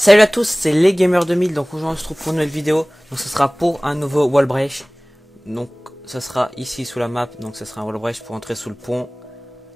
Salut à tous, c'est les Gamers 2000, donc aujourd'hui on se trouve pour une nouvelle vidéo, donc ce sera pour un nouveau wall break, donc ça sera ici sous la map, donc ce sera un wall pour entrer sous le pont,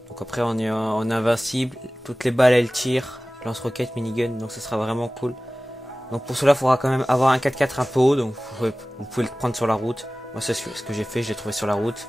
donc après on est, en invincible, toutes les balles elles tirent, lance-roquette, minigun, donc ce sera vraiment cool. Donc pour cela il faudra quand même avoir un 4x4 un peu haut, donc vous pouvez, le prendre sur la route, moi c'est ce que j'ai fait, je l'ai trouvé sur la route.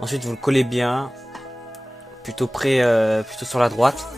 Ensuite vous le collez bien, plutôt près, euh, plutôt sur la droite.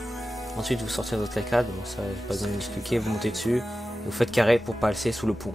Ensuite, vous sortez votre arcade, bon ça, j'ai pas besoin d'expliquer, vous montez dessus, vous faites carré pour passer sous le pont.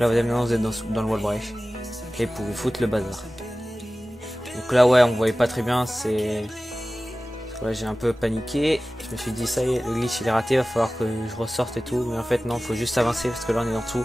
Là, maintenant, vous êtes dans, le wall break, et vous foutre le bazar. Donc là, ouais, on voyait pas très bien, c'est... Là, j'ai un peu paniqué, je me suis dit, ça y est, le glitch il est raté, il va falloir que je ressorte et tout, mais en fait, non, faut juste avancer, parce que là, on est en dessous,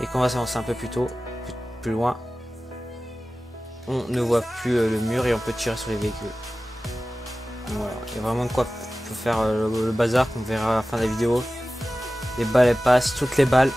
et qu'on va s'avancer un peu plus tôt, plus, loin, on ne voit plus euh, le mur et on peut tirer sur les véhicules. voilà, il y a vraiment de quoi faire euh, le, bazar qu'on verra à la fin de la vidéo. Les balles elles passent, toutes les balles.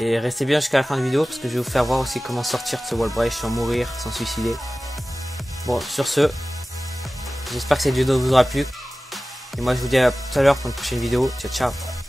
Et restez bien jusqu'à la fin de la vidéo parce que je vais vous faire voir aussi comment sortir de ce wall break sans mourir, sans suicider. Bon, sur ce, j'espère que cette vidéo vous aura plu. Et moi je vous dis à tout à l'heure pour une prochaine vidéo. Ciao ciao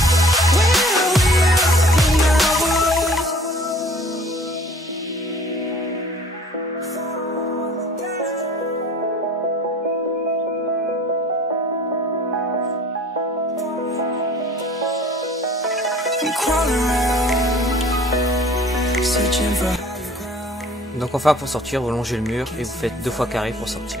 Donc enfin pour sortir, vous longez le mur et vous faites deux fois carré pour sortir.